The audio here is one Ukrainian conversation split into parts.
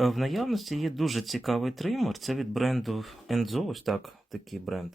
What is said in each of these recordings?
Е, В наявності є дуже цікавий тример. Це від бренду Enzo, ось так, такий бренд.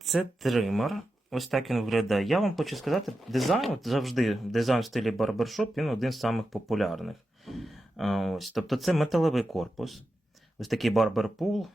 Це тример. Ось так він виглядає. Я вам хочу сказати, дизайн, от завжди дизайн в стилі барбершоп, він один з самих популярних. Ось, тобто це металевий корпус. Ось такий барберпул.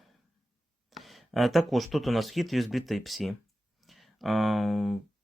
Е, Також тут у нас вхід USB Type-C.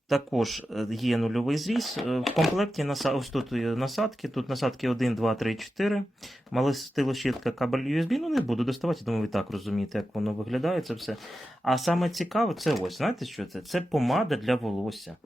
Також е, є нульовий зріз. Е, В комплекті ось тут насадки. Тут насадки 1, 2, 3, 4. Мали стилощітка, кабель USB. Ну, не буду доставати, думаю, ви так розумієте, як воно виглядає це все. А саме цікаве, це ось, знаєте, що це? Це помада для волосся.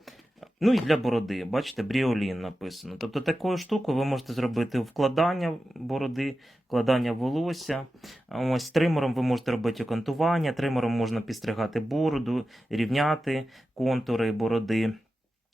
Ну і для бороди. Бачите, бріолін написано. Тобто такою штукою ви можете зробити вкладання бороди, вкладання волосся. Ось тримером ви можете робити окантування, тримером можна підстригати бороду, рівняти контури бороди,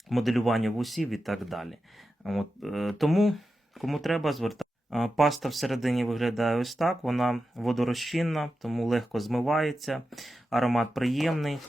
моделювання вусів і так далі. От, е, тому, кому треба, звертати. Паста всередині виглядає ось так. Вона водорозчинна, тому легко змивається, аромат приємний.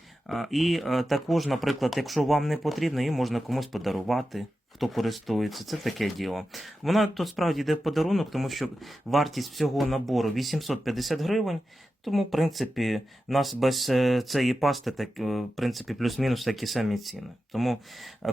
І е, також, наприклад, якщо вам не потрібно, її можна комусь подарувати. Хто користується, це таке діло. Вона тут справді йде в подарунок, тому що вартість всього набору 850 гривень. Тому, в принципі, у нас без е, цієї пасти, так, е, в принципі, плюс-мінус такі самі ціни. Тому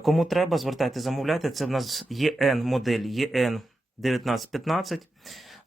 кому треба, звертайте, замовляйте. Це в нас ЄН модель ЄН 1915.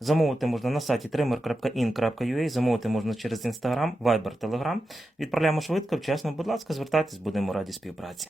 Замовити можна на сайті trimmer.in.ua, замовити можна через Instagram, Viber, Telegram. Відправляємо швидко, вчасно. Будь ласка, звертайтесь, будемо раді співпраці.